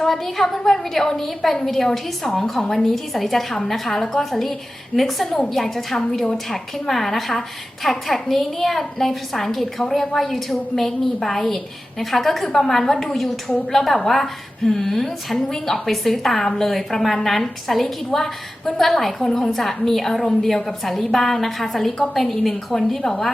สวัสดีค่ะเพื่อนๆวิดีโอนี้เป็นวิดีโอที่ 2 ของวันนี้ที่สาริจะทำนะคะ แล้วก็สารินึกสนุกอยากจะทำวิดีโอแท็กขึ้นมานะคะแท็กแท็กนี้เนี่ยในภาษาอังกฤษเขาเรียกว่า YouTube make me buy it นะคะก็คือประมาณว่าดู YouTube แล้วแบบว่าหืมฉันวิ่งออกไปซื้อตามเลยประมาณนั้นสาริคิดว่าเพื่อนๆหลายคนคงจะมีอารมณ์เดียวกับสาริบ้างนะคะสาริก็เป็นอีกหนึ่งคนที่แบบว่า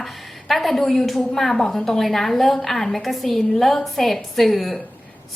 ตั้งแต่ดู YouTube มาบอกตรงๆเลยนะ เลิกอ่านแมกกาซีน เลิกเสพสื่อ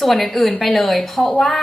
ส่วนอื่นๆไปเลย เพราะว่า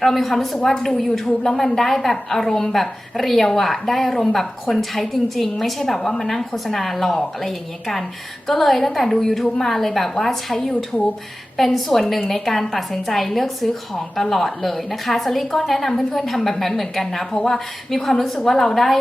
เรามีความรู้สึกว่าดู YouTube แล้วมันได้แบบอารมณ์แบบเรียวอะได้อารมณ์แบบคนใช้จริง ๆ ไม่ใช่แบบว่ามานั่งโฆษณาหลอกอะไรอย่างเงี้ยกัน ก็เลยตั้งแต่ดู YouTube มาเลยแบบว่าใช้ YouTube เป็นส่วนหนึ่งในการตัดสินใจเลือกซื้อของตลอดเลยนะคะสลิก็แนะนำเพื่อนๆทำแบบนั้นเหมือนกันนะ เพราะว่ามีความรู้สึกว่าเราได้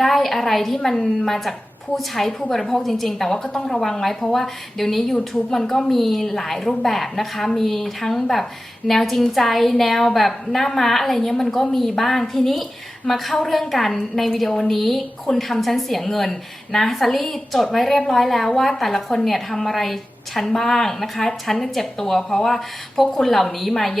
ได้อะไรที่มันมาจาก ผู้ใช้ผู้บริโภคจริง ๆ แต่ว่าก็ต้องระวังไว้เพราะว่าเดี๋ยวนี้ YouTube มันก็มีหลายรูปแบบนะคะ มีทั้งแบบแนวจริงใจ แนวแบบหน้าม้าอะไรเงี้ยมันก็มีบ้างทีนี้มาเข้าเรื่องกันในวิดีโอนี้คุณทำฉันเสียเงินนะซัลลี่จดไว้เรียบร้อยแล้วว่าแต่ละคนเนี่ยทำอะไรฉันบ้างนะคะฉันเจ็บตัว เพราะว่าพวกคุณเหล่านี้มาเย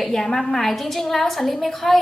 อะแยะมากมาย จริง ๆ แล้วซัลลี่ไม่ค่อย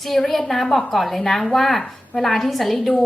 ซีเรียสนะบอกก่อนเลยนะว่า เวลาที่ซัลลี่ดู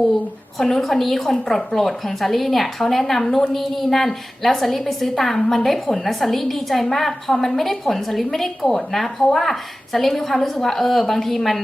คนนู้นคนนี้คนโปรดโปรดๆของซัลลี่เนี่ยเขาแนะนำนู่นนี่นี่นั่น แล้วซัลลี่ไปซื้อตามมันได้ผลนะซัลลี่ดีใจมาก พอมันไม่ได้ผลซัลลี่ไม่ได้โกรธนะ เพราะว่าซัลลี่มีความรู้สึกว่าเออ บางทีมัน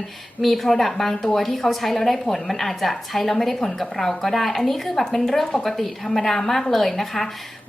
มี Product บางตัวที่เขาใช้แล้วได้ผล มันอาจจะใช้แล้วไม่ได้ผลกับเราก็ได้ อันนี้คือแบบเป็นเรื่องปกติธรรมดามากเลยนะคะ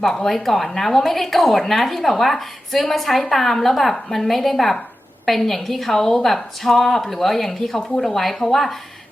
บอกเอาไว้ก่อนนะว่าไม่ได้โกรธนะที่แบบว่าซื้อมาใช้ตามแล้วแบบมันไม่ได้แบบ เป็นอย่างที่เขาแบบชอบหรือว่าอย่างที่เขาพูดเอาไว้ เพราะว่า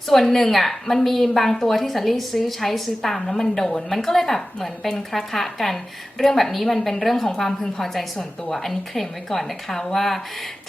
ส่วนหนึ่งอะ่ะมันมีบางตัวที่สัลลี่ซื้อใช้ซื้อตามแล้วมันโดน มันก็เลยแบบเหมือนเป็นคระคะกัน เรื่องแบบนี้มันเป็นเรื่องของความพึงพอใจส่วนตัว อันนี้เคลมไว้ก่อนนะคะว่า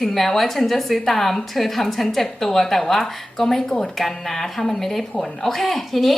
ถึงแม้ว่าฉันจะซื้อตาม เธอทำฉันเจ็บตัว แต่ว่าก็ไม่โกรธกันนะ ถ้ามันไม่ได้ผล โอเค ทีนี้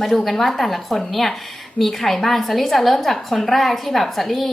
มาดูกันว่าแต่ละคนเนี่ย มีใครบ้างซัลลี่จะเริ่มจากคนแรกที่แบบซัลลี่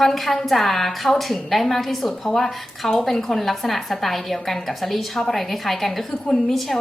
ค่อนข้างจะเข้าถึงได้มากที่สุด เพราะว่าเขาเป็นคนลักษณะสไตล์เดียวกันกับซัลลี่ชอบอะไรคล้ายๆกัน ก็คือคุณมิเชล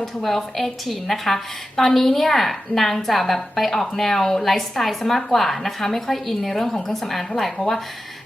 1218นะคะ ตอนนี้เนี่ยนางจะแบบไปออกแนวไลฟ์สไตล์ซะมากกว่านะคะ ไม่ค่อยอินในเรื่องของเครื่องสำอางเท่าไหร่เพราะว่า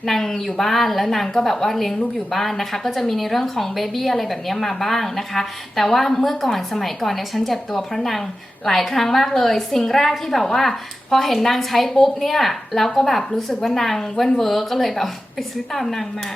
นางอยู่บ้านแล้วนางก็แบบว่าเลี้ยงลูกอยู่บ้านนะคะ ก็จะมีในเรื่องของเบบี้อะไรแบบนี้มาบ้างนะคะ แต่ว่าเมื่อก่อนสมัยก่อนเนี่ยฉันเจ็บตัวเพราะนางหลายครั้งมากเลย สิ่งแรกที่แบบว่า พอเห็นนางใช้ปุ๊บเนี่ยแล้วก็แบบรู้สึกว่านางเวิ้นเวิร์กก็เลยแบบไปซื้อตามนางมา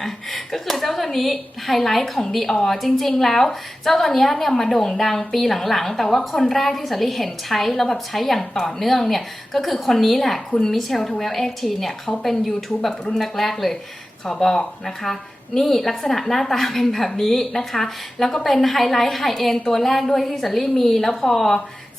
ก็คือเจ้าตัวนี้ไฮไลท์ของ Dior จริง ๆ แล้ว เจ้าตัวนี้เนี่ยมาโด่งดังปีหลังๆ แต่ว่าคนแรกที่สลีเห็นใช้แล้วแบบใช้อย่างต่อเนื่องเนี่ยก็คือคนนี้แหละคุณมิเชลทเวลเอ็กทีเนี่ยเขาเป็น YouTube แบบรุ่นแรกเลย ขอบอกนะคะ นี่ลักษณะหน้าตาเป็นแบบนี้นะคะ แล้วก็เป็นไฮไลท์ไฮเอ็นตัวแรกด้วยที่สัลลี่มี แล้วพอ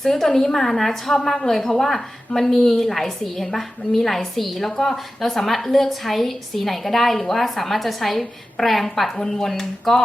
ซื้อตัวนี้มานะชอบมากเลย เพราะว่ามันมีหลายสีเห็นปะมันมีหลายสีแล้วก็เราสามารถเลือกใช้สีไหนก็ได้ หรือว่าสามารถจะใช้แปรงปัดวนๆก็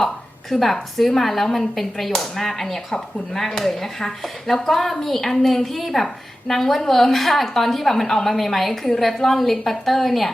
คือแบบซื้อมาแล้วมันเป็นประโยชน์มาก อันเนี้ยขอบคุณมากเลยนะคะ แล้วก็มีอีกอันหนึงที่แบบนางเวิร์นเวอร์มาก ตอนที่แบบมันออกมาใหม่ๆ ก็คือเนี่ยคัลอร์เบิร์ดลิปบัตเตอร์เนี่ย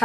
อั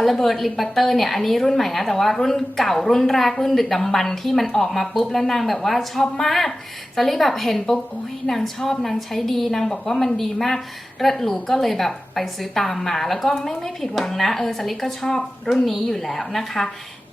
นนี้รุ่นใหม่นะ แต่ว่ารุ่นเก่ารุ่นแรกรุ่นดึกดำบรรที่มันออกมาปุ๊บแล้วนางแบบว่าชอบมากซารี่แบบเห็นปุ๊บ โอ้ยนางชอบนางใช้ดี นางบอกว่ามันดีมากเลิศหรูก็เลยแบบไปซื้อตามมา แล้วก็ไม่ไม่ผิดหวังนะ เออซารี่ก็ชอบรุ่นนี้อยู่แล้วนะคะ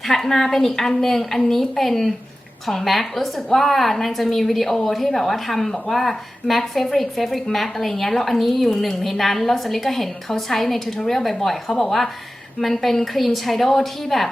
ถัดมาเป็นอีกอันหนึง อันนี้เป็นของ Mac รู้สึกว่านางจะมีวิดีโอที่แบบว่าทำบอกว่า Mac favorite favorite Mac อะไรเงี้ย แล้วอันนี้อยู่หนึ่งในนั้น แล้วสลิกก็เห็นเขาใช้ในทูตอเรียลบ่อยๆ เขาบอกว่า มันเป็นครีมช a โดที่แบบ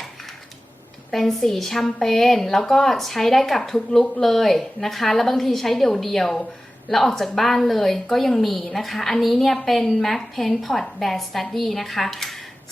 เป็นสีแชมเปญแล้วก็ใช้ได้กับทุกลุกเลยนะคะ แล้วบางทีใช้เดี่ยวๆ แล้วออกจากบ้านเลยก็ยังมีนะคะ อันนี้เนี่ยเป็น Mac Paint Pot Bare Study นะคะ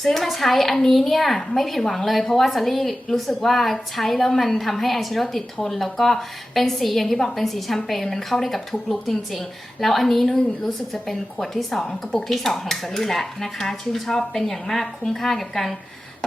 ซื้อมาใช้อันนี้เนี่ยไม่ผิดหวังเลย เพราะว่าซารี่รู้สึกว่าใช้แล้วมันทำให้อายแชโดว์ติดทน แล้วก็เป็นสีอย่างที่บอกเป็นสีแชมเปญมันเข้าได้กับทุกลุคจริง ๆ แล้วอันนี้นุ่นรู้สึกจะเป็นขวดที่ 2 กระปุกที่ 2 ของซารี่แล้วนะคะ ชื่นชอบเป็นอย่างมากคุ้มค่ากับการ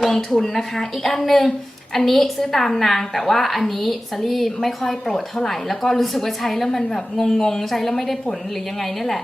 ลงทุนนะคะ อีกอันหนึง อันนี้ซื้อตามนางแต่ว่าอันนี้ซารี่ไม่ค่อยโปรดเท่าไหร่ แล้วก็รู้สึกว่าใช้แล้วมันแบบงงๆ ใช้แล้วไม่ได้ผลหรือยังไงนี่แหละ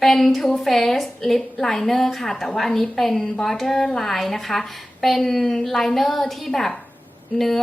เป็น Too Faced Lip Liner ค่ะ แต่ว่าอันนี้เป็น Border Line นะคะ เป็นไลเนอร์ที่แบบเนื้อ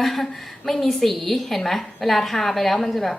ไม่มีสีเห็นไหมเวลาทาไปแล้วมันจะแบบ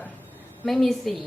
ไม่มีสี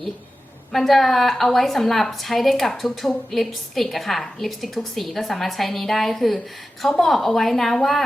มันจะเอาไว้สำหรับใช้ได้กับทุกๆลิปสติกอะค่ะลิปสติกทุกสีก็สามารถใช้นี้ได้คือเขาบอกเอาไว้นะว่า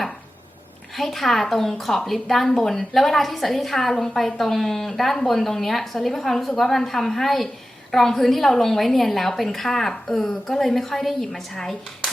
ให้ทาตรงขอบลิปด้านบน แล้วเวลาที่สลี่ทาลงไปตรงด้านบนตรงเนี้ยสลี่มีความรู้สึกว่ามันทำให้รองพื้นที่เราลงไว้เนียนแล้วเป็นคราบ เออ ก็เลยไม่ค่อยได้หยิบมาใช้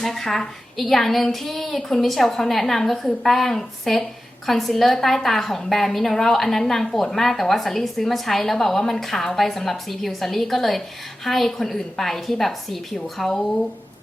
นะคะ อีกอย่างหนึ่งที่คุณมิเชลเขาแนะนำก็คือแป้งเซตคอนซีลเลอร์ใต้ตาของแบรนด์มินเนอรัลอันนั้นนางโปรดมากแต่ว่าสลี่ซื้อมาใช้แล้วบอกว่ามันขาวไปสำหรับสีผิวสลี่ก็เลยให้คนอื่นไปที่แบบสีผิวเขา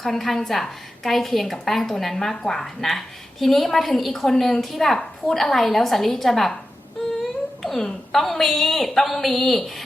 ค่อนข้างจะใกล้เคียงกับแป้งตัวนั้นมากกว่านะ ทีนี้มาถึงอีกคนนึงที่แบบพูดอะไรแล้วสลี่จะแบบต้องมีต้องมี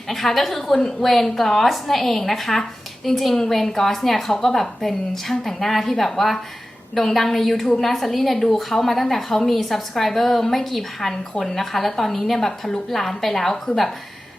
นะคะก็คือคุณเวนกลอสนั่นเองนะคะ จริงๆเวนกลอสเนี่ยเขาก็แบบเป็นช่างแต่งหน้าที่แบบว่าโด่งดังใน YouTube นะซัลลี่เนี่ยดูเขามาตั้งแต่เขามี subscriber ไม่กี่พันคนนะคะ แล้วตอนนี้เนี่ยแบบทะลุล้านไปแล้วคือแบบ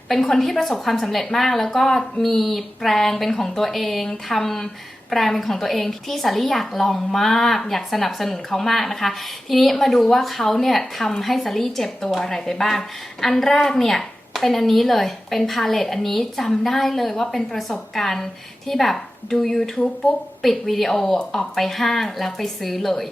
เป็นคนที่ประสบความสำเร็จมาก แล้วก็มีแปลงเป็นของตัวเองทำ แปลงเป็นของตัวเองที่ซัลลี่อยากลองมาก อยากสนับสนุนเขามากนะคะ ทีนี้มาดูว่าเขาเนี่ยทำให้ซัลลี่เจ็บตัวอะไรไปบ้าง อันแรกเนี่ย เป็นอันนี้เลย เป็นพาเลตอันนี้จำได้เลยว่าเป็นประสบการณ์ที่แบบดู YouTube ปุ๊บ ปิดวิดีโอออกไปห้างแล้วไปซื้อเลย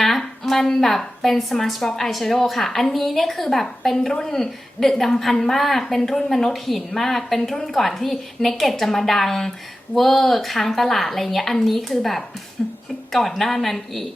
นะ มันแบบเป็น Smart Box Eyeshadow ค่ะ อันนี้เนี่ยคือแบบเป็นรุ่นดึกดำพันมาก เป็นรุ่นมนุษย์หินมาก เป็นรุ่นก่อนที่ Naked จะมาดังเวอร์ค้างตลาดอะไรเงี้ย อันนี้คือแบบ ก่อนหน้านั้นอีก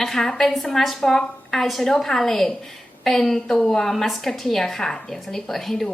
นะคะ เป็น Smart Box Eyeshadow Palette เป็นตัว Musketeer ค่ะ เดี๋ยวสลิปเปิดให้ดู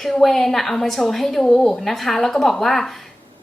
คือเวนอะเอามาโชว์ให้ดูนะคะ แล้วก็บอกว่า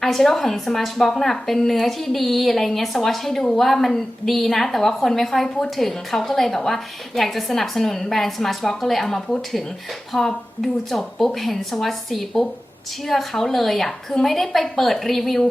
อายแชโดว์ของ Smart Box น่ะเป็นเนื้อที่ดีอะไรเงี้ยสวอชให้ดูว่ามันดีนะ แต่ว่าคนไม่ค่อยพูดถึง เขาก็เลยแบบว่าอยากจะสนับสนุนแบรนด์ Smart Box ก็เลยเอามาพูดถึง พอดูจบปุ๊บเห็นสวอชสีปุ๊บเชื่อเขาเลยอะคือไม่ได้ไปเปิดรีวิว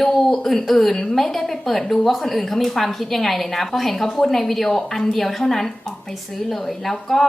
ดูอื่นๆ ไม่ได้ไปเปิดดูว่าคนอื่นเขามีความคิดยังไงเลยนะ พอเห็นเขาพูดในวิดีโออันเดียวเท่านั้นออ ไปซื้อเลย แล้วก็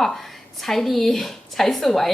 ใช้ดีใช้สวย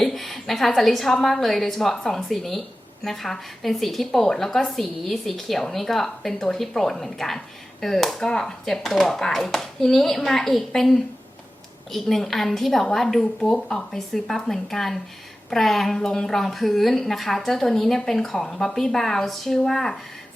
นะคะจารีชอบมากเลยโดยเฉพาะสองสีนี้นะคะ เป็นสีที่โปรดแล้วก็สีสีเขียวนี่ก็เป็นตัวที่โปรดเหมือนกัน เออ ก็เจ็บตัวไป ทีนี้มาอีกเป็นอีกหนึ่งอันที่แบบว่าดูปุ๊บออกไปซื้อปั๊บเหมือนกัน แปรงลงรองพื้นนะคะ เจ้าตัวนี้เนี่ยเป็นของ Bobbi b o w ชื่อว่า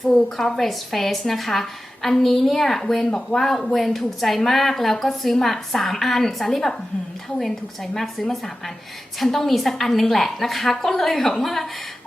Full Coverage Face นะคะ อันนี้เนี่ยเวนบอกว่าเวนถูกใจมากแล้วก็ซื้อมา 3 อันซารี่แบบถ้าเวนถูกใจมากซื้อมา 3 อัน ฉันต้องมีสักอันนึงแหละนะคะ ก็เลยแบบว่า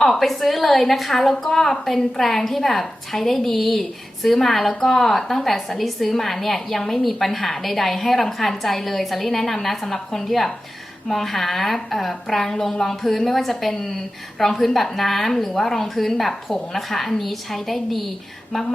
ออกไปซื้อเลยนะคะ แล้วก็เป็นแปรงที่แบบใช้ได้ดี ซื้อมาแล้วก็ตั้งแต่ซารี่ซื้อมาเนี่ยยังไม่มีปัญหาใด ๆ ให้รำคาญใจเลยซารี่แนะนำนะสำหรับคนที่แบบ มองหาปรางลงรองพื้นไม่ว่าจะเป็นรองพื้นแบบน้ำหรือว่ารองพื้นแบบผงนะคะ อันนี้ใช้ได้ดี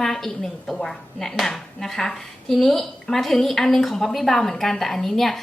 มากๆอีกหนึ่งตัวแนะนำนะคะ ทีนี้มาถึงอีกอันหนึงของ Bobbi Brown เหมือนกันแต่อันนี้เนี่ย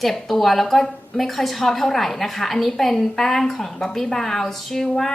เจ็บตัวแล้วก็ไม่ค่อยชอบเท่าไหร่นะคะ อันนี้เป็นแป้งของ Bobbi Brown ชื่อว่า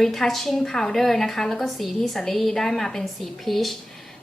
retouching powder นะคะ แล้วก็สีที่สลี่ได้มาเป็นสี peach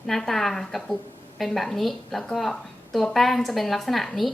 หน้าตากระปุกเป็นแบบนี้ แล้วก็ตัวแป้งจะเป็นลักษณะนี้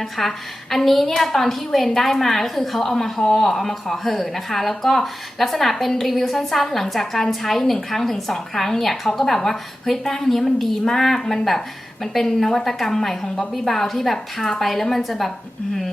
นะคะ อันนี้เนี่ยตอนที่เวนได้มาก็คือเขาเอามาฮอเอามาขอเหอนะคะ แล้วก็ลักษณะเป็นรีวิวสั้นๆ หลังจากการใช้ 1 ครั้งถึง 2 ครั้งเนี่ยเขาก็แบบว่าเฮ้ยแป้งนี้มันดีมากมันแบบมันเป็นนวัตกรรมใหม่ของบ๊อบบี้บาวที่แบบทาไปแล้วมันจะแบบ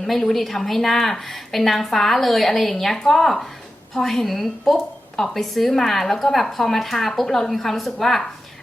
ไม่รู้ดิทำให้หน้า เป็นนางฟ้าเลยอะไรอย่างเงี้ยก็พอเห็นปุ๊บออกไปซื้อมา แล้วก็แบบพอมาทาปุ๊บเรามีความรู้สึกว่า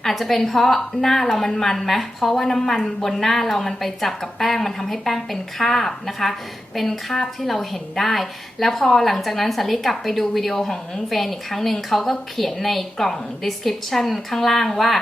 อาจจะเป็นเพราะหน้าเรามันมันไหมเพราะว่าน้ำมันบนหน้าเรามันไปจับกับแป้ง มันทำให้แป้งเป็นคราบนะคะ เป็นคราบที่เราเห็นได้ แล้วพอหลังจากนั้นสาริกลับไปดูวิดีโอของเวนอีกครั้งหนึ่งเขาก็เขียนในกล่อง description ข้างล่างว่า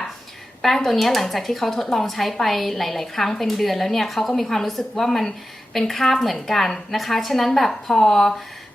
แป้งตัวนี้หลังจากที่เขาทดลองใช้ไปหลาย ๆ ครั้งเป็นเดือนแล้วเนี่ยเขาก็มีความรู้สึกว่ามันเป็นคราบเหมือนกันนะคะ ฉะนั้นแบบพอ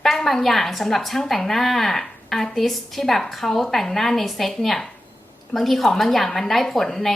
แป้งบางอย่างสำหรับช่างแต่งหน้าอาร์ติสที่แบบเขาแต่งหน้าในเซตเนี่ย บางทีของบางอย่างมันได้ผลใน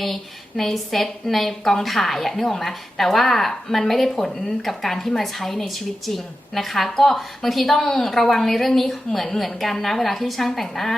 ในเซตในกองถ่ายอะนึกออกไหมแต่ว่ามันไม่ได้ผลกับการที่มาใช้ในชีวิตจริงนะคะ ก็บางทีต้องระวังในเรื่องนี้เหมือนเหมือนกันนะ เวลาที่ช่างแต่งหน้า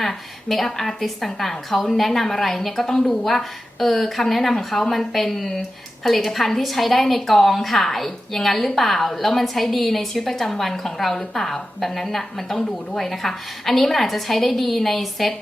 เมคอัพอาร์ติสต่างๆ เขาแนะนำอะไรเนี่ยก็ต้องดูว่าเออคำแนะนำของเขามันเป็น ผลิตภัณฑ์ที่ใช้ได้ในกองถ่ายอย่างนั้นหรือเปล่า แล้วมันใช้ดีในชีวิตประจำวันของเราหรือเปล่า แบบนั้นนะมันต้องดูด้วยนะคะ อันนี้มันอาจจะใช้ได้ดีในเซต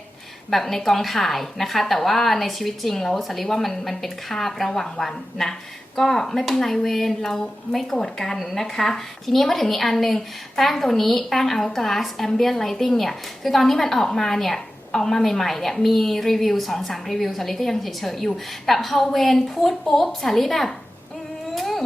แบบในกองถ่ายนะคะ แต่ว่าในชีวิตจริงแล้วสรีว่ามันมันเป็นคาบระหว่างวันนะก็ไม่เป็นไรเวนเราไม่โกรธกันนะคะ ทีนี้มาถึงอีกอันนึง แป้งตัวนี้แป้ง Hourglass Ambient Lighting เนี่ย คือตอนที่มันออกมาเนี่ย ออกมาใหม่ๆเนี่ยมีรีวิว2-3รีวิวสารีก็ยังเฉยๆอยู่ แต่พอเวนพูดปุ๊บสารีแบบ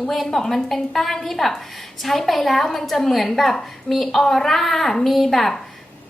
เวนบอกมันเป็นแป้งที่แบบใช้ไปแล้วมันจะเหมือนแบบมีออร่ามีแบบ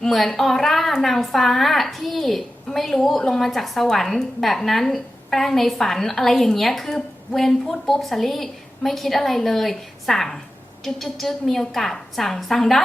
เหมือนออร่านางฟ้าที่ไม่รู้ลงมาจากสวรรค์แบบนั้นแป้งในฝันอะไรอย่างเงี้ยคือเวนพูดปุ๊บสลี่ไม่คิดอะไรเลยสั่ง จึกจึกจึกมีโอกาสสั่งสั่งได้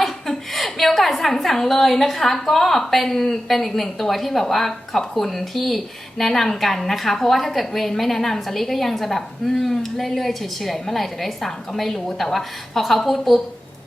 มีโอกาสสั่งสั่งเลยนะคะ ก็เป็นเป็นอีกหนึ่งตัวที่แบบว่าขอบคุณที่แนะนำกันนะคะ เพราะว่าถ้าเกิดเวนไม่แนะนำซารี่ก็ยังจะแบบอืมเรื่อยๆเฉยๆเมื่อไหร่จะได้สั่งก็ไม่รู้แต่ว่า พอเขาพูดปุ๊บ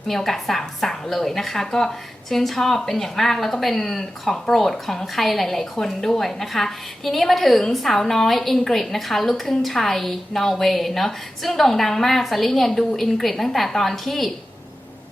มีโอกาสสั่งสั่งเลยนะคะ ก็ชื่นชอบเป็นอย่างมากแล้วก็เป็นของโปรดของใครหลาย ๆ คนด้วยนะคะ ทีนี้มาถึงสาวน้อยอินกริดนะคะลูกครึ่งไทยนอร์เวย์เนาะซึ่งโด่งดังมากซารี่เนี่ยดูอินกริดตั้งแต่ตอนที่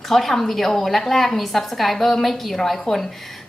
เขาทำวิดีโอแรก ๆ มีซับสไครเบอร์ไม่กี่ร้อยคน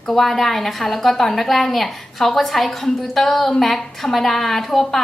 ก็ว่าได้นะคะ แล้วก็ตอนแรกๆเนี่ยเขาก็ใช้คอมพิวเตอร์ Mac ธรรมดาทั่วไป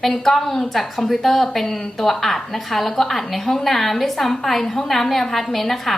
เป็นกล้องจากคอมพิวเตอร์เป็นตัวอัดนะคะ แล้วก็อัดในห้องน้ำด้วยซ้ำไปในห้องน้ำในอพาร์ตเมนต์นะคะ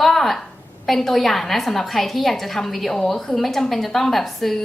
ก็ เป็นตัวอย่างนะสำหรับใครที่อยากจะทำวิดีโอก็คือไม่จำเป็นจะต้องแบบซื้อ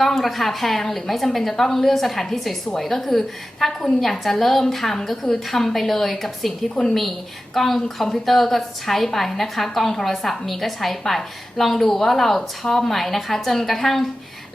กล้องราคาแพง หรือไม่จำเป็นจะต้องเลือกสถานที่สวยๆ ก็คือ ถ้าคุณอยากจะเริ่มทำก็คือทำไปเลยกับสิ่งที่คุณมี กล้องคอมพิวเตอร์ก็ใช้ไปนะคะ กล้องโทรศัพท์มีก็ใช้ไป ลองดูว่าเราชอบไหมนะคะ จนกระทั่ง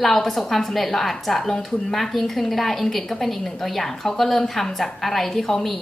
เราประสบความสำเร็จเราอาจจะลงทุนมากยิ่งขึ้นก็ได้อิงกฤษก็เป็นอีกหนึ่งตัวอย่าง เขาก็เริ่มทำจากอะไรที่เขามี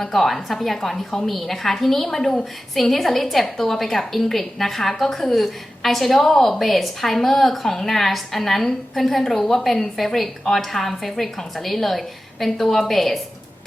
มาก่อนทรัพยากรที่เขามีนะคะ ทีนี้มาดูสิ่งที่สลิดเจ็บตัวไปกับอินกฤษนะคะก็คืออายแชโดว์เบสไพรเมอร์ของ NARS อันนั้นเพื่อนๆรู้ว่าเป็น favorite all time favorite ของสลิดเลย เป็นตัวเบส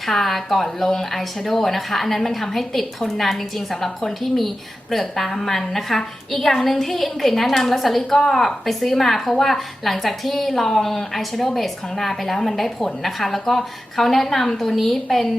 ทาก่อนลงอายแชโดว์นะคะ อันนั้นมันทำให้ติดทนนานจริง ๆสำหรับคนที่มีเปลือกตามันนะคะ อีกอย่างหนึ่งที่อินกริดแนะนำแล้วสลิก็ไปซื้อมา เพราะว่าหลังจากที่ลองอายแชโดว์เบสของนาไปแล้วมันได้ผลนะคะ แล้วก็เขาแนะนำตัวนี้เป็น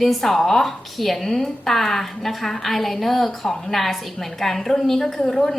ดินสอเขียนตานะคะอายไลเนอร์ของ NARS อีกเหมือนกัน รุ่นนี้ก็คือรุ่น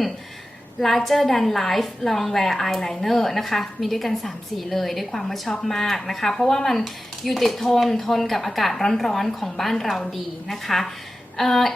larger than life long wear eyeliner นะคะ มีด้วยกัน 3 สีเลยด้วยความว่าชอบมากนะคะ เพราะว่ามันอยู่ติดทนทนกับอากาศร้อนๆของบ้านเราดีนะคะ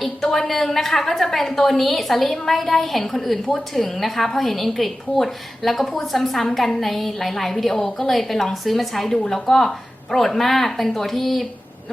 อีกตัวหนึ่งนะคะก็จะเป็นตัวนี้สลิมไม่ได้เห็นคนอื่นพูดถึงนะคะพอเห็นอินกริดพูด แล้วก็พูดซ้ำๆกันในหลาย ๆ วิดีโอก็เลยไปลองซื้อมาใช้ดู แล้วก็โปรดมากเป็นตัวที่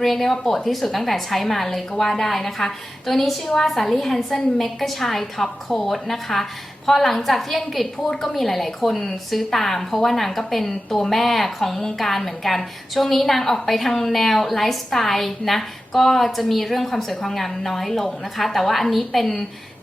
เรียกได้ว่าโปรดที่สุดตั้งแต่ใช้มาเลยก็ว่าได้นะคะ ตัวนี้ชื่อว่า Sally Hansen Mega Chai Top Coat นะคะ พอหลังจากที่อังกฤษพูดก็มีหลาย ๆ คนซื้อตาม เพราะว่านางก็เป็นตัวแม่ของวงการเหมือนกัน ช่วงนี้นางออกไปทางแนวไลฟ์สไตล์นะ ก็จะมีเรื่องความสวยความงามน้อยลงนะคะ แต่ว่าอันนี้เป็น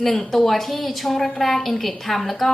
หนึ่งตัวที่ช่วงแรก ๆ อังกฤษทำแล้วก็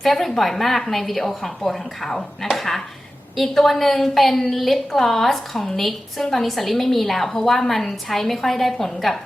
เฟ v o r i t e บ่อยมากในวิดีโอของโปรดของเขานะคะอีกตัวหนึ่งเป็นลิปกลอสของ NYX ซึ่งตอนนี้สลี่ไม่มีแล้ว เพราะว่ามันใช้ไม่ค่อยได้ผลกับ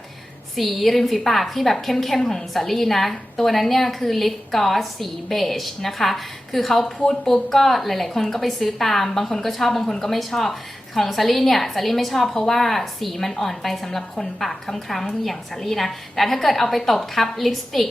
สีริมฝีปากที่แบบเข้มๆของสลี่นะ ตัวนั้นเนี่ยคือลิปกลอสสีเบจนะคะ คือเขาพูดปุ๊บก็หลายๆ คนก็ไปซื้อตาม บางคนก็ชอบบางคนก็ไม่ชอบ ของซารี่เนี่ยซารี่ไม่ชอบเพราะว่าสีมันอ่อนไปสำหรับคนปากคล้ำๆอย่างซารี่นะ แต่ถ้าเกิดเอาไปตบทับลิปสติก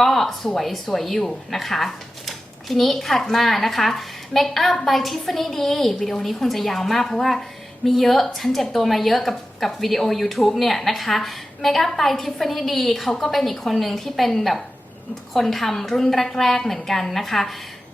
ก็สวยสวยอยู่นะคะ ทีนี้ถัดมานะคะ Make up by Tiffany D วิดีโอนี้คงจะยาวมากเพราะว่า มีเยอะ ฉันเจ็บตัวมาเยอะกับกับวิดีโอ YouTube เนี่ยนะคะเมคอัพไปทิฟฟานี่ดีเขาก็เป็นอีกคนหนึ่งที่เป็นแบบคนทำรุ่นแรก ๆ เหมือนกันนะคะ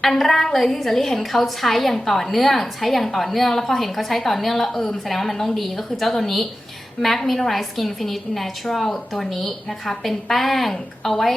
อันแรกเลยที่จะรีเห็นเขาใช้อย่างต่อเนื่อง ใช้อย่างต่อเนื่อง แล้วพอเห็นเขาใช้ต่อเนื่องแล้วเออแสดงว่ามันต้องดีก็คือเจ้าตัวนี้ MAC Mineralize Skin Finish Natural ตัวนี้นะคะ เป็นแป้งเอาไว้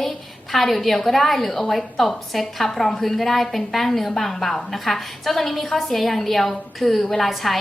ทาเดี่ยวๆก็ได้ หรือเอาไว้ตบเซตทับรองพื้นก็ได้เป็นแป้งเนื้อบางเบานะคะ เจ้าตัวนี้มีข้อเสียอย่างเดียว คือเวลาใช้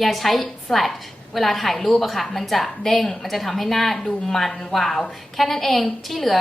อย่าใช้ flat เวลาถ่ายรูปอะค่ะ มันจะเด้งมันจะทำให้หน้าดูมันวาว แค่นั้นเองที่เหลือ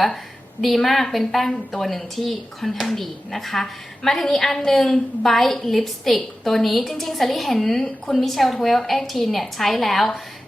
ดีมากเป็นแป้งตัวหนึ่งที่ค่อนข้างดีนะคะ มาถึงอีกอันหนึ่ง Bite Lipstick ตัวนี้จริงๆสลี่เห็นคุณมิเชล1218เนี่ยใช้แล้ว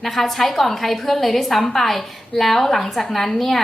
นะคะ ใช้ก่อนใครเพื่อนเลยด้วยซ้ำไป แล้วหลังจากนั้นเนี่ย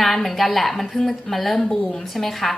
นานเหมือนกันแหละ มันเพิ่งมาเริ่มบูมใช่ไหมคะ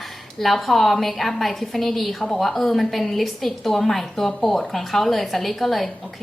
แล้วพอ Make Up by Tiffany D เขาบอกว่าเออ มันเป็นลิปสติกตัวใหม่ตัวโปรดของเขาเลยสลี่ก็เลย โอเค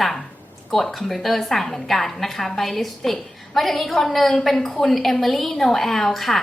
สั่งกดคอมพิวเตอร์สั่งเหมือนกันนะคะ by Lipstick มาถึงอีกคนหนึ่งเป็นคุณเอมิลี่โนเอลค่ะ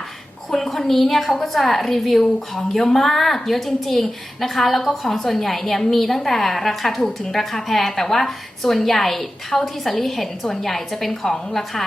คุณคนนี้เนี่ยเขาก็จะรีวิวของเยอะมาก เยอะจริง ๆนะคะ แล้วก็ของส่วนใหญ่เนี่ยมีตั้งแต่ราคาถูกถึงราคาแพงแต่ว่าส่วนใหญ่เท่าที่สลี่เห็นส่วนใหญ่จะเป็นของราคา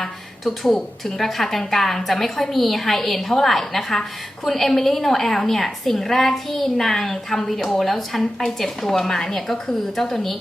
ถูกๆ ถึงราคากลางๆ จะไม่ค่อยมีไฮเอ็นเท่าไหร่นะคะ คุณเอมิลี่โนเอลเนี่ย สิ่งแรกที่นางทำวิดีโอแล้วฉันไปเจ็บตัวมาเนี่ย ก็คือเจ้าตัวนี้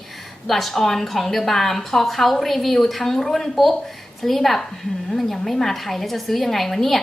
blush on ของ The Balm พอเขารีวิวทั้งรุ่นปุ๊บสลี่แบบมมันยังไม่มาไทยแล้วจะซื้อยังไงวะเนี่ย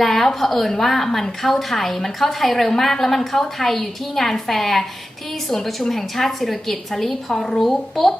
แล้วเผอิญว่ามันเข้าไทย มันเข้าไทยเร็วมาก แล้วมันเข้าไทยอยู่ที่งานแฟร์ที่ศูนย์ประชุมแห่งชาติสิริกิติ์สลีพอรู้ปุ๊บ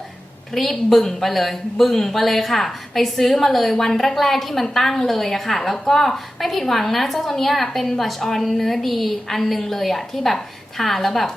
รีบบึ่งไปเลย บึ่งไปเลยค่ะ ไปซื้อมาเลยวันแรก ๆ ที่มันตั้งเลยอะค่ะ แล้วก็ไม่ผิดหวังนะ เจ้าตัวเนี้ยเป็น blush on เนื้อดีอันหนึงเลยอะที่แบบทาแล้วแบบ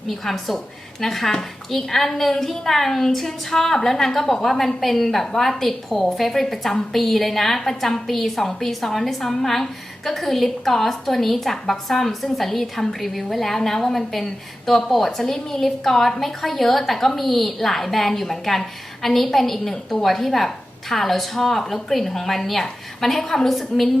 มีความสุข นะคะ อีกอันหนึ่งที่นางชื่นชอบแล้วนางก็บอกว่ามันเป็นแบบว่าติดโผ favorite ประจำปีเลยนะ ประจำปี 2 ปีซ้อนได้วยซ้ำมั้ง ก็คือลิปก l อสตัวนี้จากบักซัมซึ่งสาลี่ทำรีวิวไว้แล้วนะ ว่ามันเป็นตัวโปรดสาลี่มีลิปก l อสไม่ค่อยเยอะ แต่ก็มีหลายแบรนด์อยู่เหมือนกัน อันนี้เป็นอีกหนึ่งตัวที่แบบทาแล้วชอบแล้วกลิ่นของมันเนี่ย มันให้ความรู้สึกมิ้นท์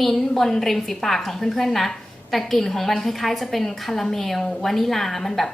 มิ้นบนริมฝีปากของเพื่อนๆนะ แต่กลิ่นของมันคล้ายๆ จะเป็นคาราเมลวานิลามันแบบ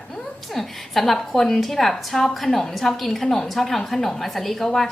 สำหรับคนที่แบบชอบขนม ชอบกินขนม ชอบทำขนมอาซาลี่ก็ว่า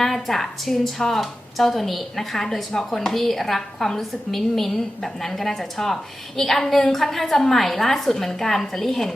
น่าจะชื่นชอบเจ้าตัวนี้นะคะ โดยเฉพาะคนที่รักความรู้สึกมิ้นท์มิ้นแบบนั้นก็น่าจะชอบ อีกอันนึงค่อนข้างจะใหม่ล่าสุดเหมือนกันซาลี่เห็น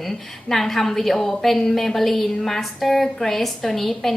นางทำวิดีโอเป็น Maybelline Master Grace ตัวนี้เป็น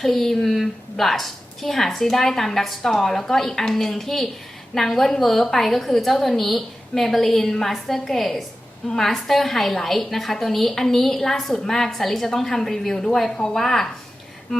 ครีมบลัชที่หาซื้อได้ตามดักสตอร์แล้วก็อีกอันนึงที่นางเวิร์นเวอร์ไปก็คือเจ้าตัวนี้ Maybelline Master Grace Master Highlight นะคะ ตัวนี้อันนี้ล่าสุดมากสาลี่จะต้องทำรีวิวด้วย เพราะว่า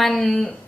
มัน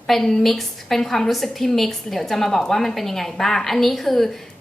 เป็นมิกซ์เป็นความรู้สึกที่มิกซ์เดี๋ยวจะมาบอกว่ามันเป็นยังไงบ้าง อันนี้คือ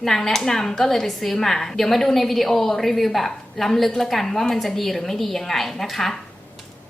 นางแนะนำก็เลยไปซื้อมา เดี๋ยวมาดูในวิดีโอรีวิวแบบล้ำลึกแล้วกันว่ามันจะดีหรือไม่ดียังไงนะคะ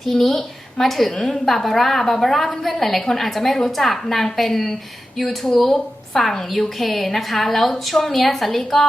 ทีนี้มาถึงบาบาร่าบาบาร่าเพื่อนๆ หลายๆ คนอาจจะไม่รู้จักนางเป็น YouTube ฝั่ง UK นะคะ แล้วช่วงนี้สัลลี่ก็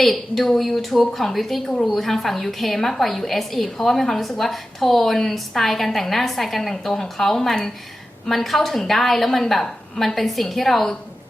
ติดดู YouTube ของ Beauty Guru ทางฝั่ง UK มากกว่า US อีก เพราะว่ามีความรู้สึกว่าโทนสไตล์การแต่งหน้าสไตล์การแต่งตัวของเขามันมันเข้าถึงได้แล้วมันแบบมันเป็นสิ่งที่เรา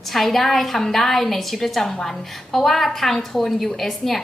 ใช้ได้ทำได้ในชีวิตประจำวัน เพราะว่าทางโทน US เนี่ย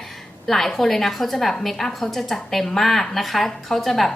หลายคนเลยนะเขาจะแบบเมคอัพเขาจะจัดเต็มมากนะคะเขาจะแบบ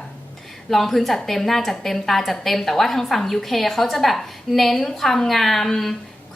รองพื้นจัดเต็มหน้าจัดเต็มตาจัดเต็ม แต่ว่าทางฝั่ง UK เขาจะแบบเน้นความงาม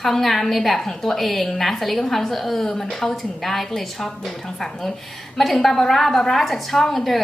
ความงามในแบบของตัวเองนะสลิก็มีความรู้สึกเออ มันเข้าถึงได้ก็เลยชอบดูทางฝั่งนู้น มาถึงบาบาร่าบาบาร่าจากช่อง The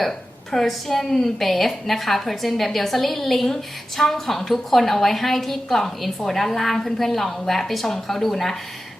Persian Babe นะคะ Persian Babe เดี๋ยวสลี่ลิงก์ช่องของทุกคนเอาไว้ให้ที่กล่องอินโฟด้านล่างเพื่อนๆลองแวะไปชมเขาดูนะ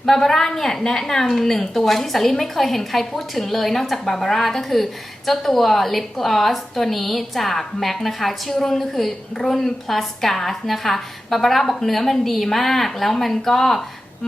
บาบาร่าเนี่ยแนะนำหนึ่งตัวที่สาลี่ไม่เคยเห็นใครพูดถึงเลยนอกจากบาบาร่าก็คือ เจ้าตัวลิปกลอสตัวนี้จาก MAC นะคะ ชื่อรุ่นก็คือรุ่น plus gas นะคะบาบาร่าบอกเนื้อมันดีมาก แล้วมันก็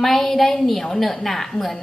ไม่ได้เหนียวเหนอะหนะเหมือน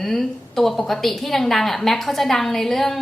ตัวปกติที่ดังๆอะ MAC เขาจะดังในเรื่อง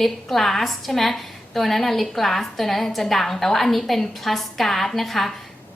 ลิปกลาสใช่ไหมตัวนั้นอะลิปกลาสตัวนั้นจะดัง แต่ว่าอันนี้เป็น plus gas นะคะ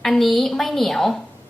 อันนี้ไม่เหนียว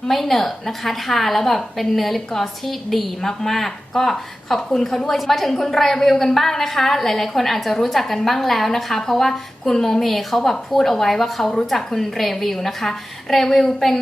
ไม่เหนอะนะคะ ทาแล้วแบบเป็นเนื้อลิปกลอสที่ดีมากๆ ก็ขอบคุณเขาด้วยมาถึงคุณรีวิวกันบ้างนะคะ หลาย ๆ คนอาจจะรู้จักกันบ้างแล้วนะคะ เพราะว่าคุณโมเมเขาแบบพูดเอาไว้ว่าเขารู้จักคุณรีวิวนะคะรีวิวเป็น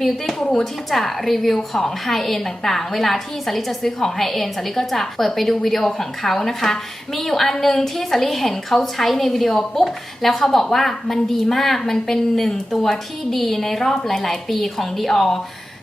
บิวตี้กูรูที่จะรีวิวของไฮเอ็นต่าง ๆ เวลาที่สลิจะซื้อของไฮเอ็นสลิก็จะเปิดไปดูวิดีโอของเขานะคะ มีอยู่อันนึงที่สลิเห็นเขาใช้ในวิดีโอปุ๊บแล้วเขาบอกว่ามันดีมากมันเป็นหนึ่งตัวที่ดีในรอบหลาย ๆ ปีของ Dior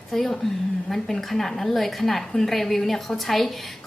สลิบอก มันเป็นขนาดนั้นเลยขนาดคุณรีวิวเนี่ยเขาใช้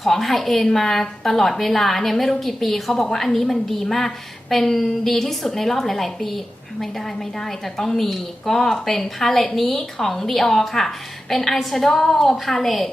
ของไฮเอ็นมาตลอดเวลาเนี่ยไม่รู้กี่ปีเขาบอกว่าอันนี้มันดีมาก เป็นดีที่สุดในรอบหลาย ๆ ปีไม่ได้ไม่ได้ แต่ต้องมีก็เป็นพาเลตนี้ของ Dior ค่ะ เป็นอายแชโดว์พาเลต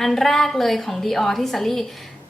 อันแรกเลยของ Dior ที่สาลี่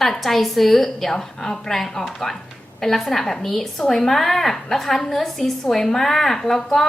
ตัดใจซื้อเดี๋ยวเอาแปรงออกก่อน เป็นลักษณะแบบนี้สวยมากนะคะ เนื้อสีสวยมากแล้วก็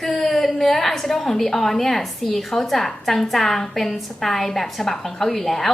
คือเนื้ออายแชโดว์ของ Dior เนี่ยสีเขาจะจางๆ เป็นสไตล์แบบฉบับของเขาอยู่แล้ว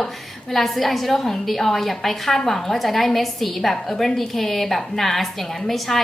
เวลาซื้ออายแชโดว์ของ Dior อย่าไปคาดหวังว่าจะได้เม็ดสีแบบ Urban Decay แบบ NARS อย่างนั้นไม่ใช่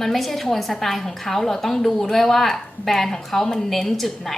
มันไม่ใช่โทนสไตล์ของเขาเราต้องดูด้วยว่าแบรนด์ของเขามันเน้นจุดไหน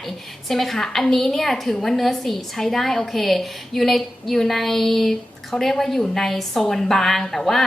ใช่ไหมคะ อันนี้เนี่ยถือว่าเนื้อสีใช้ได้โอเค อยู่ในอยู่ในเขาเรียกว่าอยู่ในโซนบาง แต่ว่า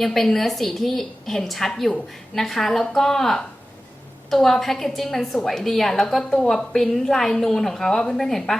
ยังเป็นเนื้อสีที่เห็นชัดอยู่นะคะ แล้วก็ ตัวแพคเกจจิ้งมันสวยดีอะแล้วก็ตัวปริ้นลายนูนของเขาอะเพื่อนๆเห็นปะ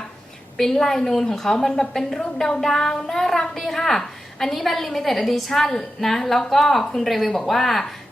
ปริ้นลายนูนของเขามันแบบเป็นรูปดาวๆ น่ารักดีค่ะ อันนี้เป็น limited edition นะ แล้วก็คุณเรวิวบอกว่า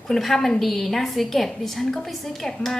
คุณภาพมันดี น่าซื้อเก็บ ดิฉันก็ไปซื้อเก็บมา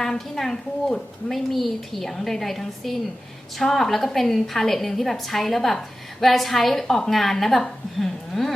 ตามที่นางพูด ไม่มีเถียงใด ๆ ทั้งสิ้น ชอบ แล้วก็เป็นพาเลตหนึ่งที่แบบใช้แล้วแบบ เวลาใช้ออกงานนะแบบหือ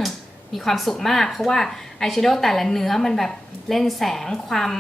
มีความสุขมาก เพราะว่าอายแชโดว์แต่ละเนื้อมันแบบเล่นแสงความ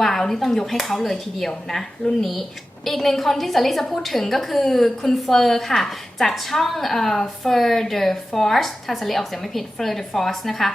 วาวนี่ต้องยกให้เขาเลยทีเดียวนะ รุ่นนี้อีกหนึ่งคนที่สลี่จะพูดถึงก็คือคุณเฟอร์ค่ะ จากช่องเอ่อ Fur the Force ถ้าสลี่ออกเสียงไม่ผิด Fur the Force นะคะ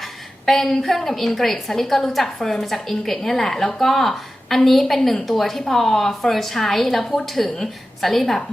เป็นเพื่อนกับอินกริดสลี่ก็รู้จักเฟอร์มาจากอินกริดนี่แหละ แล้วก็ อันนี้เป็นหนึ่งตัวที่พอเฟอร์ใช้แล้วพูดถึงสลี่แบบ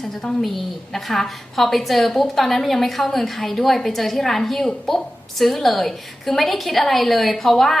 ฉันจะต้องมีนะคะ พอไปเจอปุ๊บตอนนั้นมันยังไม่เข้าเมืองไทยด้วย ไปเจอที่ร้านฮิ้วปุ๊บซื้อเลย คือไม่ได้คิดอะไรเลย เพราะว่า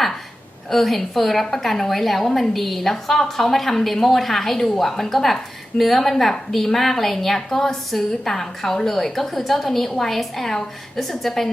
เออเห็นเฟอร์รับประกันเอาไว้แล้วว่ามันดี แล้วก็เขามาทำเดโมทาให้ดูอะมันก็แบบเนื้อมันแบบดีมากอะไรเงี้ยก็ซื้อตามเขาเลย ก็คือเจ้าตัวนี้ YSL รู้สึกจะเป็น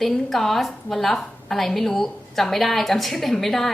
Thin Gauze w o l l u f อะไรไม่รู้จำไม่ได้จำชื่อเต็มไม่ได้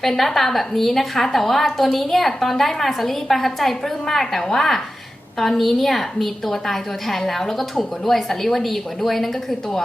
เป็นหน้าตาแบบนี้นะคะ แต่ว่าตัวนี้เนี่ยตอนได้มาซารี่ประทับใจปลื้มมากแต่ว่าตอนนี้เนี่ยมีตัวตายตัวแทนแล้วแล้วก็ถูกกว่าด้วยสาลี่ว่าดีกว่าด้วย นั่นก็คือตัว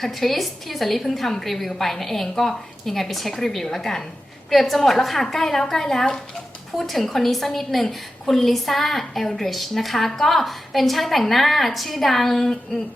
คาทริสที่สาลี่เพิ่งทำรีวิวไปนั่นเองก็ยังไงไปเช็ครีวิวแล้วกัน เกือบจะหมดแล้วค่ะใกล้แล้วใกล้แล้ว พูดถึงคนนี้สักนิดหนึ่งคุณลิซ่าเอลดริชนะคะ ก็เป็นช่างแต่งหน้าชื่อดัง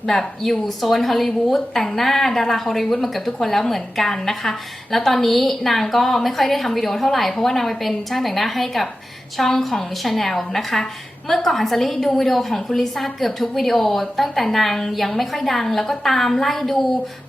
แบบอยู่โซนฮอลลีวูดแต่งหน้าดาราฮอลลีวูดมาเกือบทุกคนแล้วเหมือนกันนะคะ แล้วตอนนี้นางก็ไม่ค่อยได้ทำวิดีโอเท่าไหร่ เพราะว่านางไปเป็นช่างแต่งหน้าให้กับ ช่องของ Chanel นะคะ เมื่อก่อนซารี่ดูวิดีโอของคุณลิซ่าเกือบทุกวิดีโอ ตั้งแต่นางยังไม่ค่อยดัง แล้วก็ตามไล่ดู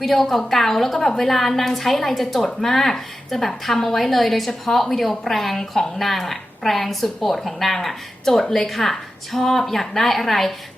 วิดีโอเก่าๆ แล้วก็แบบเวลานางใช้อะไรจะจดมาก จะแบบทำเอาไว้เลยโดยเฉพาะวิดีโอแปลงของนางอะแปลงสุดโปรดของนางอะจดเลยค่ะ ชอบอยากได้อะไร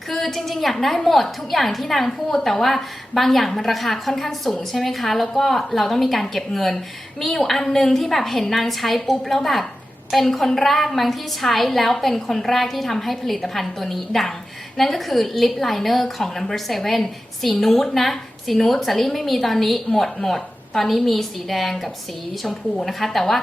คือจริงๆ อยากได้หมดทุกอย่างที่นางพูด แต่ว่าบางอย่างมันราคาค่อนข้างสูงใช่ไหมคะ แล้วก็เราต้องมีการเก็บเงิน มีอยู่อันนึงที่แบบเห็นนางใช้ปุ๊บแล้วแบบ เป็นคนแรกมั้งที่ใช้แล้วเป็นคนแรกที่ทำให้ผลิตภัณฑ์ตัวนี้ดัง นั่นก็คือลิปไลเนอร์ของ Number 7สีนูดนะ สีนูดสาลี่ไม่มีตอนนี้หมดหมด ตอนนี้มีสีแดงกับสีชมพูนะคะ แต่ว่า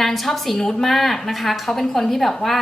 นางชอบสีนูดมากนะคะ เขาเป็นคนที่แบบว่า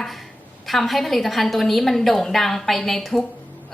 ทำให้ผลิตภัณฑ์ตัวนี้มันโด่งดังไปในทุก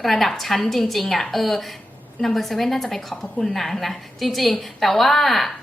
ระดับชั้นจริงๆอะ่ะเออ number seven น่าจะไปขอบพระคุณนางนะ จริงๆ แต่ว่า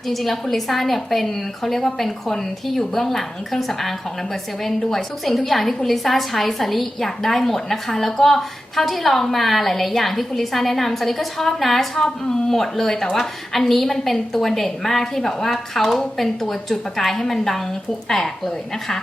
จริงๆ แล้วคุณลิซ่าเนี่ยเป็นเขาเรียกว่าเป็นคนที่อยู่เบื้องหลังเครื่องสำอางของ number seven ด้วย ทุกสิ่งทุกอย่างที่คุณลิซ่าใช้สาลี่อยากได้หมดนะคะ แล้วก็เท่าที่ลองมาหลาย ๆ อย่างที่คุณลิซ่าแนะนำสาลี่ก็ชอบนะชอบหมดเลย แต่ว่าอันนี้มันเป็นตัวเด่นมากที่แบบว่าเขาเป็นตัวจุดประกายให้มันดังพุแตกเลยนะคะ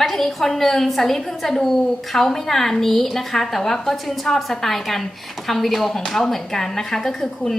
มาถึงอีกคนหนึ่งสาลี่เพิ่งจะดูเขาไม่นานนี้นะคะ แต่ว่าก็ชื่นชอบสไตล์การทำวิดีโอของเขาเหมือนกันนะคะ ก็คือคุณ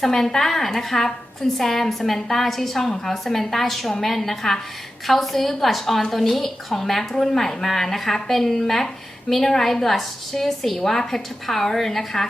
สม a นต้านะคะคุณแซมสม a นต้าชื่อช่องของเขาสม a นต้าช w แมนนะคะเขาซื้อ blush on ตัวนี้ของ MAC รุ่นใหม่มานะคะ เป็น MAC Mineral Blush ชื่อสีว่า Petal Power นะคะ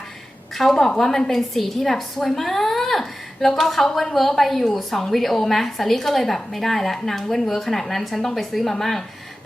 เขาบอกว่ามันเป็นสีที่แบบสวยมาก แล้วก็เขาเวิร์นเวอร์ไปอยู่ 2 วิดีโอไหมสาลี่ก็เลยแบบไม่ได้แล้วนางเวิร์นเวอร์ขนาดนั้น ฉันต้องไปซื้อมามั่ง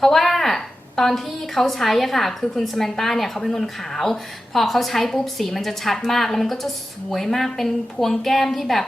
ราะว่าตอนที่เขาใช้อะค่ะ คือคุณสม a นตาเนี่ยเขาเป็นคนขาว พอเขาใช้ปุ๊บสีมันจะชัดมาก แล้วมันก็จะสวยมากเป็นพวงแก้มที่แบบ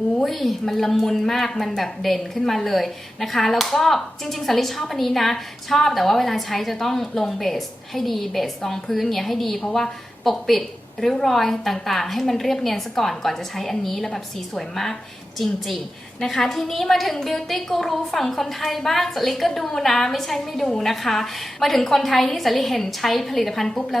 อุ้ยมันละมุนมากมันแบบเด่นขึ้นมาเลยนะคะ แล้วก็จริงๆสาลิชอบอันนี้นะ ชอบแต่ว่าเวลาใช้จะต้องลงเบสให้ดีเบสรองพื้นเนี่ยให้ดี เพราะว่าปกปิดริ้วรอยต่างๆ ให้มันเรียบเนียนซะก่อนก่อนจะใช้อันนี้แล้วแบบสีสวยมาก จริง ๆ นะคะ ทีนี้มาถึงบิวตี้กูรูฝั่งคนไทยบ้างสลิก็ดูนะ ไม่ใช่ไม่ดูนะคะ มาถึงคนไทยที่สลิเห็นใช้ผลิตภัณฑ์ปุ๊บแล้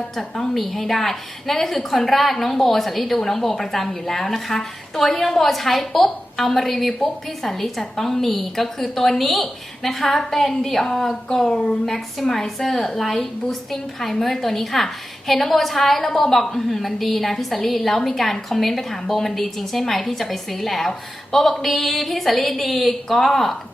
วจะต้องมีให้ได้ นั่นก็คือคนแรกน้องโบสลิดูน้องโบประจำอยู่แล้วนะคะ ตัวที่น้องโบใช้ปุ๊บ เอามารีวิวปุ๊บพี่สันลิจะต้องมีก็คือตัวนี้นะคะเป็น Dior Gold Maximizer Light Boosting Primer ตัวนี้ค่ะ เห็นน้องโบใช้แล้วโบบอกอมันดีนะพี่สันลิแล้วมีการคอมเมนต์ไปถามโบมันดีจริงใช่ไหมพี่จะไปซื้อแล้ว โบบอกดีพี่สันลิดีก็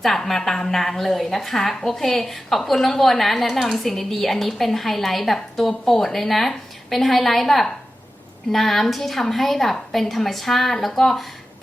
จัดมาตามนางเลยนะคะ โอเค ขอบคุณน้องโบนะ แนะนำสิ่งดีๆ อันนี้เป็นไฮไลท์แบบตัวโปรดเลยนะ เป็นไฮไลท์แบบน้ำที่ทำให้แบบเป็นธรรมชาติแล้วก็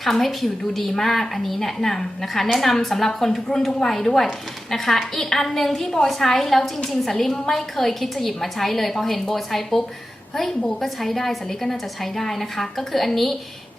ทำให้ผิวดูดีมากอันนี้แนะนำนะคะ แนะนำสำหรับคนทุกรุ่นทุกวัยด้วยนะคะ อีกอันหนึ่งที่โบใช้แล้วจริง ๆสลิมไม่เคยคิดจะหยิบมาใช้เลยพอเห็นโบใช้ปุ๊บเฮ้ยโบก็ใช้ได้สลิมก็น่าจะใช้ได้นะคะ ก็คืออันนี้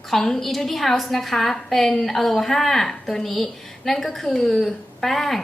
ของ Etude House นะคะเป็น Aloha ตัวนี้ นั่นก็คือแป้ง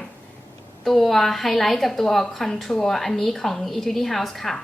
ตัวไฮไลท์กับตัวคอนทัวร์อันนี้ของ Etude House ค่ะ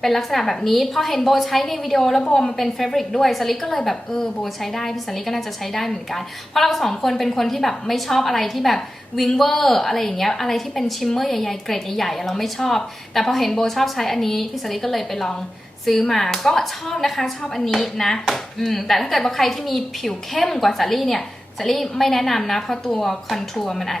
เป็นลักษณะแบบนี้พอเห็นโบใช้ในวิดีโอแล้วโบมันเป็นเฟเวอริตด้วยสลิกก็เลยแบบเออโบใช้ได้พี่สลิกก็น่าจะใช้ได้เหมือนกัน เพราะเราสองคนเป็นคนที่แบบไม่ชอบอะไรที่แบบวิงเวอร์อะไรอย่างเงี้ยอะไรที่เป็นชิมเมอร์ใหญ่ๆเกรดใหญ่ๆเราไม่ชอบ แต่พอเห็นโบชอบใช้อันนี้พี่สลิกก็เลยไปลองซื้อมาก็ชอบนะคะชอบอันนี้นะอืมแต่ถ้าเกิดว่าใครที่มีผิวเข้มกว่าสาลี่เนี่ยสลี่ไม่แนะนำนะเพราะตัวคอนทัวร์มันอา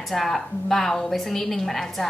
จจะเบาไปสักนิดนึงมันอาจจะ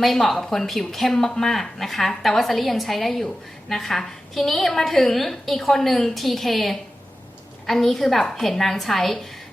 ไม่เหมาะกับคนผิวเข้มมากๆนะคะ แต่ว่าซารี่ยังใช้ได้อยู่นะคะ ทีนี้มาถึงอีกคนหนึ่ง TK อันนี้คือแบบเห็นนางใช้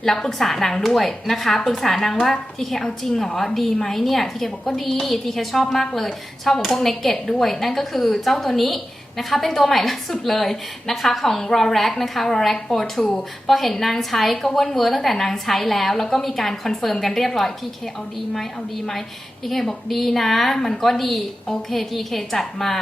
แล้วปรึกษานางด้วยนะคะ ปรึกษานางว่า TK เอาจริงเหรอ ดีไหมเนี่ย TK บอกก็ดี TK ชอบมากเลย ชอบของพวกเนกเก็ตด้วย นั่นก็คือเจ้าตัวนี้ นะคะ เป็นตัวใหม่ล่าสุดเลยนะคะของ r o r a c นะคะ r o r a c Pro 2 พอเห็นนางใช้ก็เวิร์นเวิร์ตั้งแต่นางใช้แล้ว แล้วก็มีการคอนเฟิร์มกันเรียบร้อย TK เอาดีไหมเอาดีไหม TK บอกดีนะ มันก็ดี โอเค TK จัดมา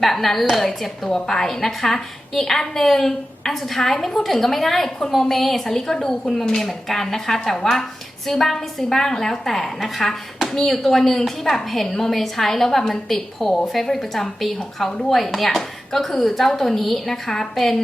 แบบนั้นเลยเจ็บตัวไปนะคะอีกอันหนึ่งอันสุดท้ายไม่พูดถึงก็ไม่ได้คุณโมเมสลิก็ดูคุณโมเมเหมือนกันนะคะ แต่ว่าซื้อบ้างไม่ซื้อบ้างแล้วแต่นะคะ มีอยู่ตัวหนึ่งที่แบบเห็นโมเมใช้แล้วแบบมันติดโผเฟเวอร์ประจำปีของเขาด้วยเนี่ย ก็คือเจ้าตัวนี้นะคะเป็น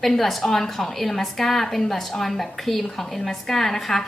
เป็นบลัชออนของ e l m a s c a เป็นบลัชออนแบบครีมของ e l m a s c a นะคะ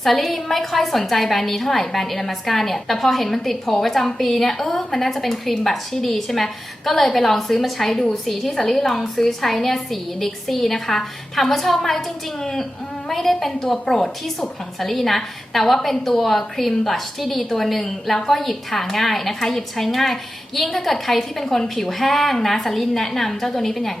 ซารี่ไม่ค่อยสนใจแบรนด์นี้เท่าไหร่แบรนด์ e l m a s c a เนี่ย แต่พอเห็นมันติดโผประจำปีเนี่ย เออ มันน่าจะเป็นครีมบัตที่ดีใช่ไหม ก็เลยไปลองซื้อมาใช้ดูสีที่ซารี่ลองซื้อใช้เนี่ยสีดิกซี่นะคะ ถามว่าชอบไหมจริง ๆ ไม่ได้เป็นตัวโปรดที่สุดของซารี่นะ แต่ว่าเป็นตัวครีมบลัชที่ดีตัวหนึ่งแล้วก็หยิบทาง่ายนะคะ หยิบใช้ง่าย ยิ่งถ้าเกิดใครที่เป็นคนผิวแห้งนะซารี่แนะนำเจ้าตัวนี้เป็นอย่าง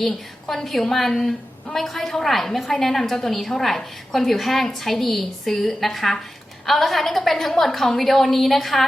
ยิ่ง คนผิวมัน ไม่ค่อยเท่าไหร่ ไม่ค่อยแนะนำเจ้าตัวนี้เท่าไหร่ คนผิวแห้งใช้ดีซื้อนะคะ เอาละค่ะนั่นก็เป็นทั้งหมดของวิดีโอนี้นะคะ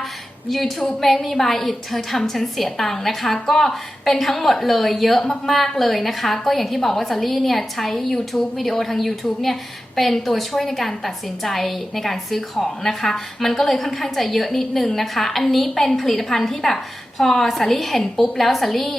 YouTube Make Me Buy It เธอทำฉันเสียตังค์นะคะ ก็เป็นทั้งหมดเลยเยอะมากๆเลยนะคะ ก็อย่างที่บอกว่าซารี่เนี่ยใช้ YouTube วิดีโอทาง YouTube เนี่ยเป็นตัวช่วยในการตัดสินใจในการซื้อของนะคะ มันก็เลยค่อนข้างจะเยอะนิดนึงนะคะ อันนี้เป็นผลิตภัณฑ์ที่แบบพอซารี่เห็นปุ๊บแล้วซารี่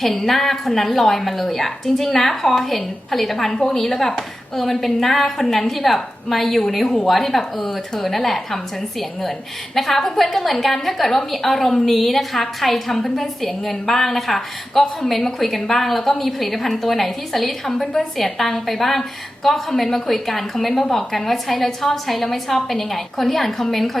เห็นหน้าคนนั้นลอยมาเลยอะจริง ๆ นะ พอเห็นผลิตภัณฑ์พวกนี้แล้วแบบเออมันเป็นหน้าคนนั้นที่แบบมาอยู่ในหัวที่แบบเออเธอนั่นแหละทำฉันเสียเงินนะคะเพื่อนๆก็เหมือนกันถ้าเกิดว่ามีอารมณ์นี้นะคะ ใครทำเพื่อนๆเสียเงินบ้างนะคะ ก็คอมเมนต์มาคุยกันบ้าง แล้วก็มีผลิตภัณฑ์ตัวไหนที่สลี่ทำเพื่อนๆเสียตังค์ไปบ้าง ก็คอมเมนต์มาคุยกันคอมเมนต์มาบอกกันว่าใช้แล้วชอบใช้แล้วไม่ชอบเป็นยังไง คนที่อ่านคอมเมนต์เขา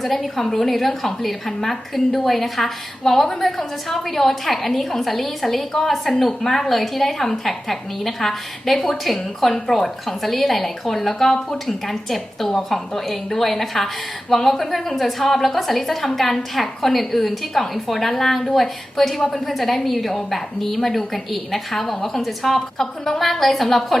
จะได้มีความรู้ในเรื่องของผลิตภัณฑ์มากขึ้นด้วยนะคะหวังว่าเพื่อนๆคงจะชอบวิดีโอแท็กอันนี้ของสลี่สลี่ก็สนุกมากเลยที่ได้ทำแท็กแท็กนี้นะคะ ได้พูดถึงคนโปรดของสลี่หลาย ๆ คน แล้วก็พูดถึงการเจ็บตัวของตัวเองด้วยนะคะ หวังว่าเพื่อนๆคงจะชอบ แล้วก็สลี่จะทำการแท็กคนอื่น ๆ ที่กล่องอินโฟด้านล่างด้วย เพื่อที่ว่าเพื่อนๆจะได้มีวิดีโอแบบนี้มาดูกันอีกนะคะ หวังว่าคงจะชอบขอบคุณมากๆเลยสำหรับคน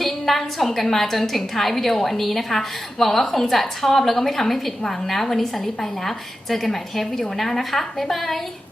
ที่นั่งชมกันมาจนถึงท้ายวิดีโออันนี้นะคะ หวังว่าคงจะชอบแล้วก็ไม่ทำให้ผิดหวังนะ วันนี้สลี่ไปแล้ว เจอกันใหม่เทปวิดีโอหน้านะคะบ๊ายบาย